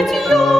Dieu.